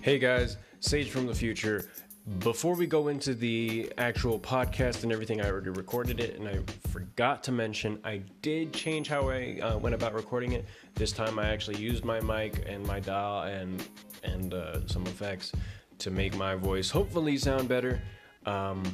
Hey guys, Sage from the future. Before we go into the actual podcast and everything, I already recorded it, and I forgot to mention I did change how I uh, went about recording it. This time, I actually used my mic and my dial and and uh, some effects to make my voice hopefully sound better. Um,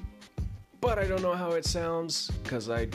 but I don't know how it sounds because I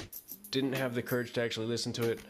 didn't have the courage to actually listen to it.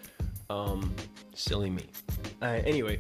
Um, silly me. Uh, anyway,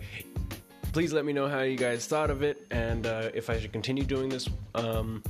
please let me know how you guys thought of it and uh, if I should continue doing this um,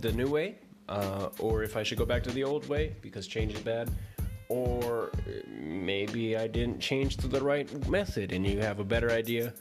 the new way uh, or if I should go back to the old way because change is bad or maybe I didn't change to the right method and you have a better idea.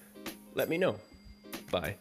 Let me know. Bye.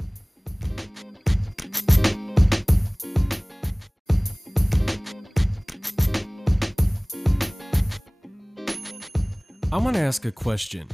I want to ask a question.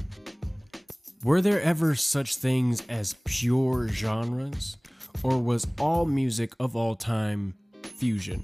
Were there ever such things as pure genres? Or was all music of all time fusion?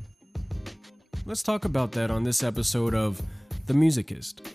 Let's talk about that on this episode of The Musicist.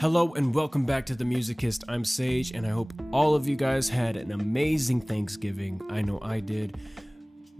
Hello and welcome back to The Musicist. I'm Sage, and I hope all of you guys had an amazing Thanksgiving. I know I did.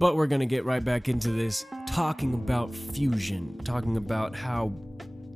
But we're gonna get right back into this, talking about fusion, talking about how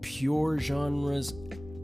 pure genres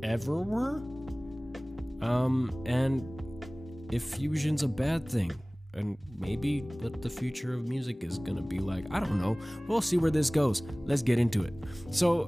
ever were, um, and if fusion's a bad thing, and maybe what the future of music is gonna be like. I don't know. We'll see where this goes. Let's get into it. So,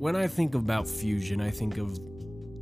when I think about fusion, I think of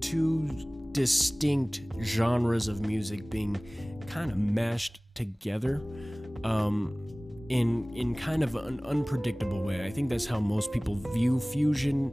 two distinct genres of music being kind of mashed together. Um, in in kind of an unpredictable way. I think that's how most people view fusion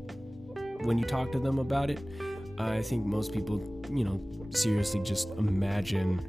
when you talk to them about it. I think most people, you know, seriously just imagine,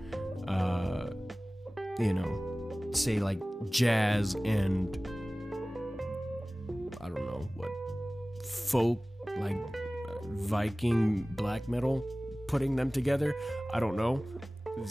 uh, you know, say like jazz and I don't know what folk like Viking black metal, putting them together. I don't know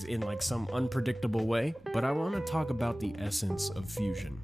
in like some unpredictable way, but I want to talk about the essence of fusion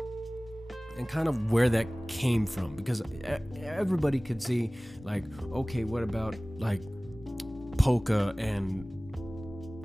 and kind of where that came from because everybody could see like okay, what about like polka and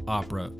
opera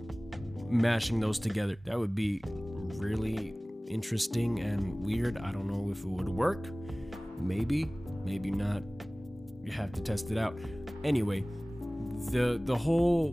mashing those together? That would be really interesting and weird. I don't know if it would work. Maybe, maybe not. You have to test it out. Anyway, the the whole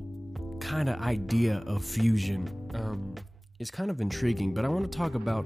kind of idea of fusion um, is kind of intriguing, but I want to talk about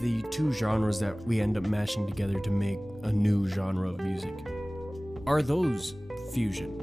the two genres that we end up mashing together to make a new genre of music. Are those fusion?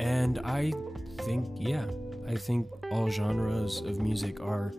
And I think, yeah, I think all genres of music are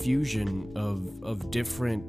fusion of of different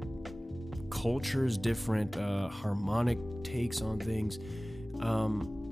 cultures, different uh, harmonic takes on things. Um,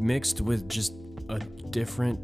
mixed with just a different,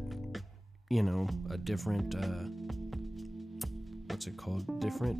you know, a different, uh, what's it called? Different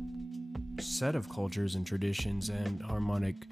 set of cultures and traditions and harmonic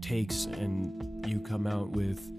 takes, and you come out with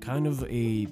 kind of a,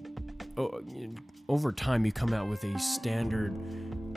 over time, you come out with a standard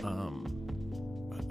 um,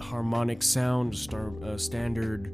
harmonic sound, star, uh, standard.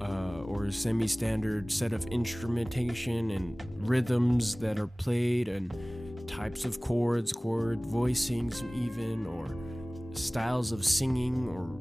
Uh, or semi-standard set of instrumentation and rhythms that are played and types of chords, chord voicings, even, or styles of singing, or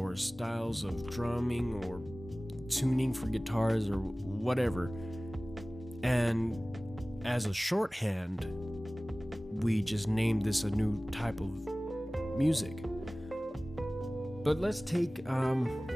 or styles of drumming, or tuning for guitars, or whatever. And as a shorthand, we just named this a new type of music. But let's take um,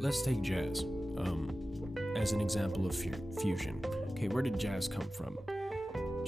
let's take jazz um, as an example of fu- fusion. Okay, where did jazz come from?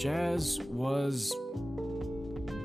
jazz was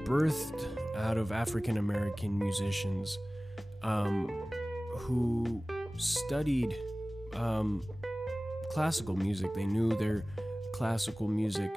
birthed out of African American musicians um, who studied um, classical music. They knew their classical music,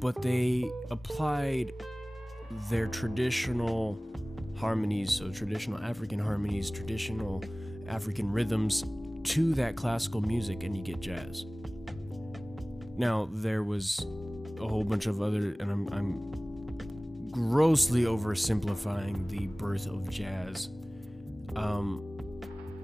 but they applied their traditional harmonies, so traditional African harmonies, traditional African rhythms to that classical music, and you get jazz. Now, there was a whole bunch of other, and I'm, I'm grossly oversimplifying the birth of jazz. Um,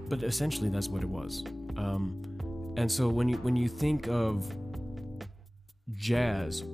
but essentially that's what it was. Um, and so when you when you think of jazz,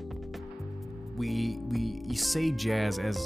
we we say jazz as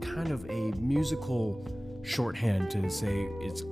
kind of a musical shorthand to say it's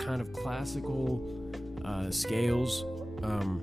kind of classical uh, scales. Um,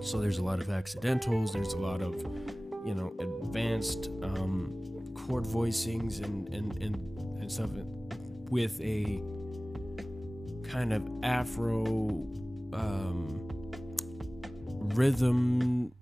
so there's a lot of accidentals. There's a lot of you know advanced um, chord voicings and and and, and stuff with a kind of afro um, rhythm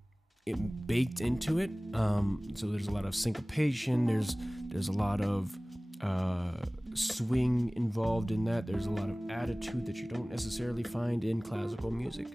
baked into it. Um, so there's a lot of syncopation. There's there's a lot of uh, swing involved in that. There's a lot of attitude that you don't necessarily find in classical music.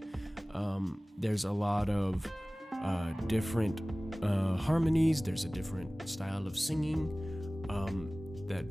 Um, there's a lot of uh, different uh, harmonies. There's a different style of singing um, that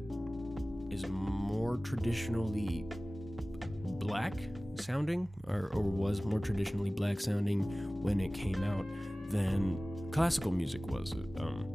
is more traditionally black sounding, or, or was more traditionally black sounding when it came out than classical music was. Um,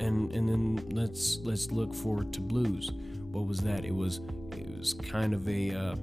and and then let's let's look forward to blues. What was that? It was it was kind of a uh,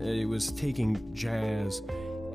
it was taking jazz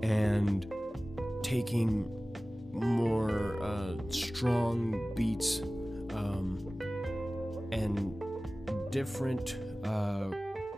and taking more uh, strong beats um, and different uh,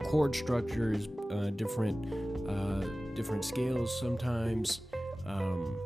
chord structures, uh, different uh, different scales sometimes, um,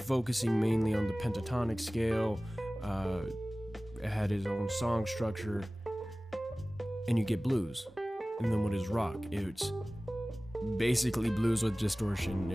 focusing mainly on the pentatonic scale. Uh, had his own song structure, and you get blues. And then what is rock? It's basically blues with distortion.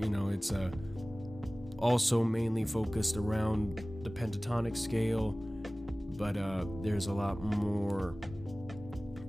you know, it's uh, also mainly focused around the pentatonic scale, but uh, there's a lot more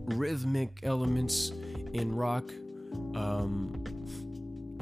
rhythmic elements in rock. Um,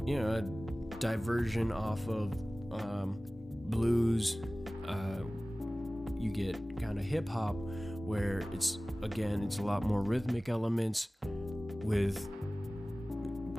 you know, a diversion off of um, blues. Uh, you get kind of hip hop, where it's again, it's a lot more rhythmic elements. With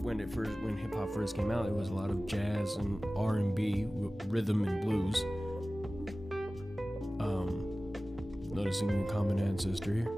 when it first, when hip hop first came out, it was a lot of jazz and R and B, rhythm and blues. Um, noticing a common ancestor here.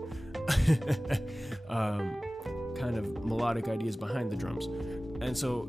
um, kind of melodic ideas behind the drums, and so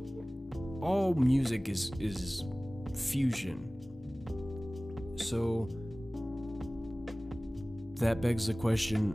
all music is is fusion. So that begs the question: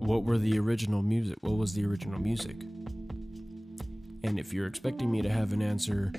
What were the original music? What was the original music? And if you're expecting me to have an answer,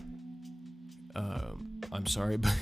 uh, I'm sorry, but,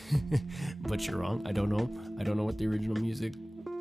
but you're wrong. I don't know. I don't know what the original music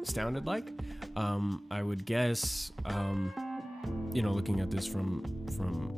sounded like. Um, I would guess, um, you know, looking at this from from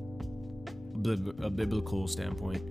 a biblical standpoint,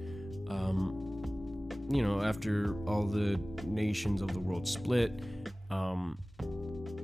um, you know, after all the nations of the world split, um,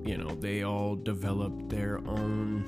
you know, they all developed their own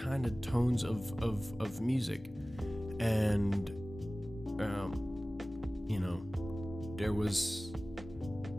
kind of tones of, of, of music. And, um, you know, there was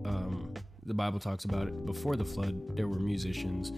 um, the Bible talks about it before the flood, there were musicians.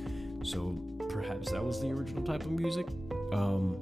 So perhaps that was the original type of music. Um,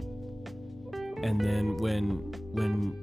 and then when when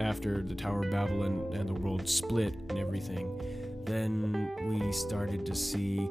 after the Tower of Babel and, and the world split and everything, then we started to see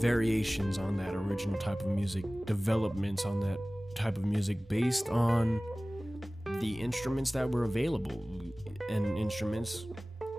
variations on that original type of music, developments on that type of music based on the instruments that were available. And instruments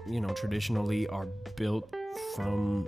you know, traditionally are built from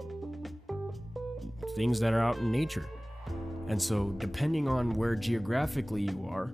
things that are out in nature. And so depending on where geographically you are,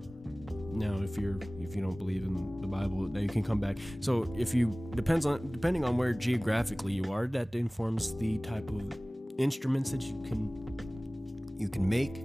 now if you're if you don't believe in the Bible, now you can come back. So if you depends on depending on where geographically you are, that informs the type of instruments that you can you can make.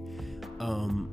Um,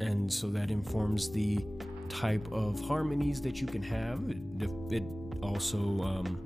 and so that informs the type of harmonies that you can have. It, it also, um,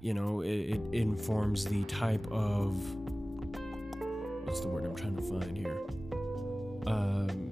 you know, it, it informs the type of what's the word I'm trying to find here. Um,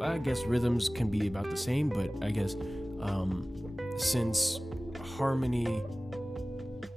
I guess rhythms can be about the same, but I guess um, since harmony,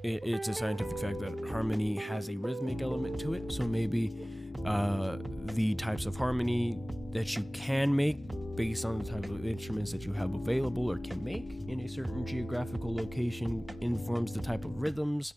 it, it's a scientific fact that harmony has a rhythmic element to it. So maybe uh, the types of harmony that you can make based on the type of instruments that you have available or can make in a certain geographical location informs the type of rhythms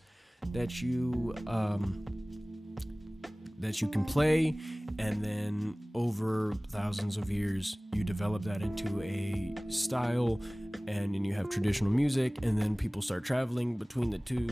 that you um, that you can play, and then over thousands of years, you develop that into a style, and then you have traditional music, and then people start traveling between the two,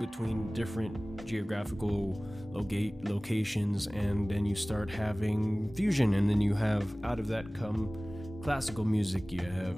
between different geographical locate locations, and then you start having fusion, and then you have out of that come classical music. You have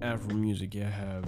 Afro music. You have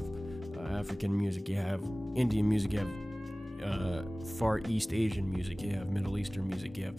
uh, African music. You have Indian music. You have uh, Far East Asian music, you have Middle Eastern music, you have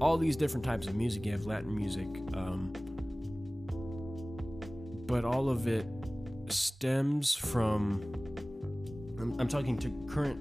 all these different types of music, you have Latin music. Um, but all of it stems from, I'm, I'm talking to current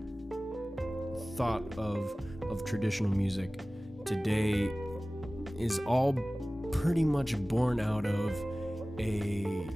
thought of, of traditional music today is all pretty much born out of a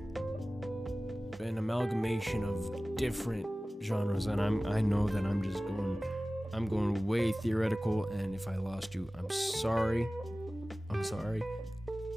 an amalgamation of different genres and I'm I know that I'm just going I'm going way theoretical and if I lost you, I'm sorry. I'm sorry.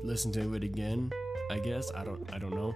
Listen to it again, I guess. I don't I don't know.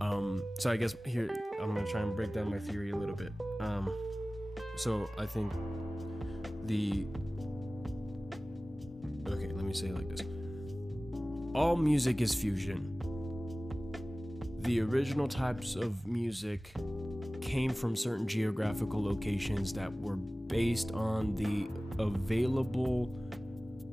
Um so I guess here I'm to try and break down my theory a little bit. Um so I think the Okay, let me say it like this. All music is fusion. The original types of music came from certain geographical locations that were based on the available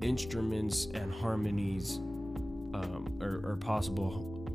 instruments and harmonies, um, or, or possible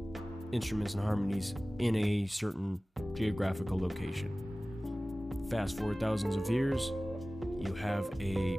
instruments and harmonies in a certain geographical location. Fast forward thousands of years, you have a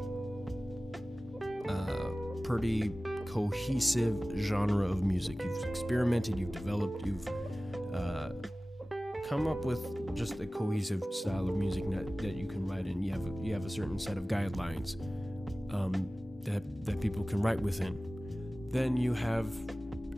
uh, pretty cohesive genre of music. You've experimented, you've developed, you've uh, come up with just a cohesive style of music that, that you can write in. You have a, you have a certain set of guidelines um, that that people can write within. Then you have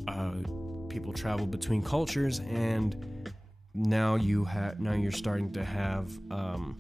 uh, people travel between cultures, and now you have now you're starting to have um,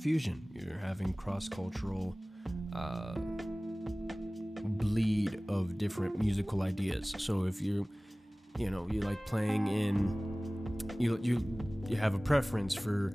fusion. You're having cross cultural. Uh, bleed of different musical ideas. So if you you know you like playing in you you you have a preference for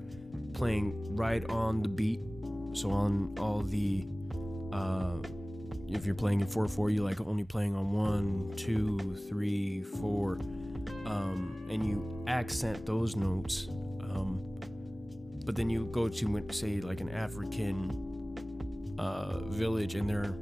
playing right on the beat. So on all the uh, if you're playing in 4-4 you like only playing on one two three four um, and you accent those notes um, but then you go to say like an african uh, village and they're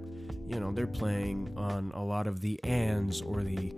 you know they're playing on a lot of the ands or the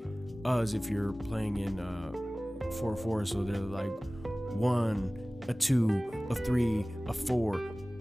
us if you're playing in uh, 4 4. So they're like one, a two, a three, a four,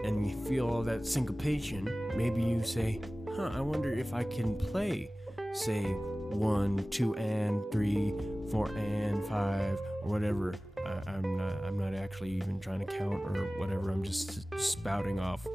and you feel all that syncopation. Maybe you say, huh, I wonder if I can play, say, one, two, and three, four, and five, or whatever. I, am not. I'm not actually even trying to count or whatever. I'm just spouting off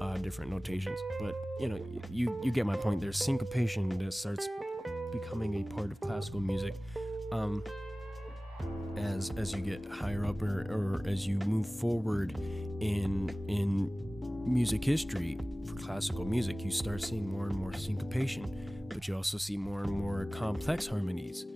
uh, different notations. But you know, you you get my point. There's syncopation that starts becoming a part of classical music um, as as you get higher up or, or as you move forward in in music history for classical music you start seeing more and more syncopation but you also see more and more complex harmonies.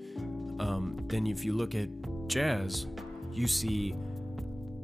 Um, then if you look at jazz you see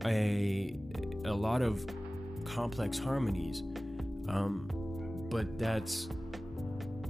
a a lot of complex harmonies um, but that's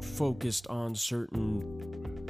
focused on certain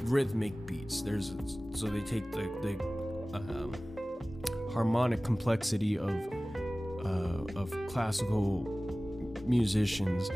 rhythmic beats. There's so they take the the um, harmonic complexity of uh, of classical musicians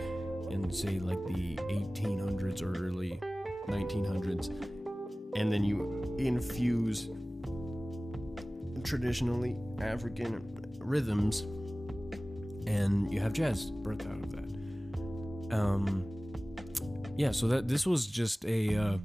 in say like the 1800s or early 1900s, and then you infuse traditionally African rhythms, and you have jazz birthed out of that. Um, yeah, so that this was just a uh,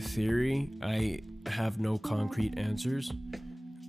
theory. I have no concrete answers.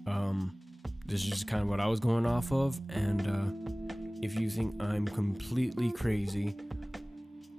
Um, this is just kind of what I was going off of, and uh, if you think I'm completely crazy,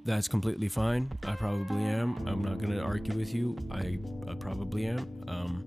that's completely fine. I probably am. I'm not gonna argue with you. I, I probably am. Um,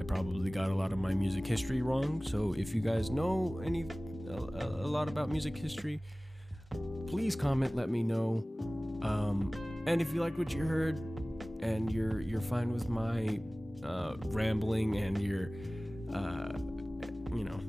I probably got a lot of my music history wrong. So if you guys know any a, a lot about music history, please comment. Let me know. Um, and if you liked what you heard and you're you're fine with my uh, rambling and you're uh, you know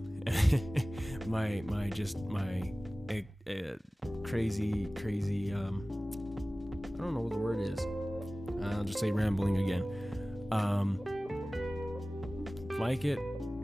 my my just my uh, crazy crazy um I don't know what the word is. I'll just say rambling again. Um, like it,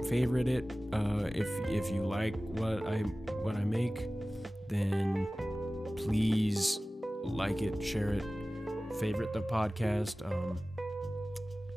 favorite it. Uh, if if you like what I what I make, then please like it, share it, favorite the podcast. Um,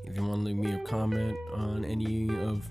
if you want to leave me a comment on any of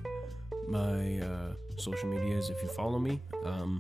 my uh, social medias, if you follow me, um,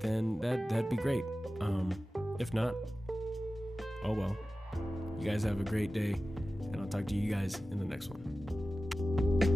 then that that'd be great. Um, if not, oh well. You guys have a great day, and I'll talk to you guys in the next one.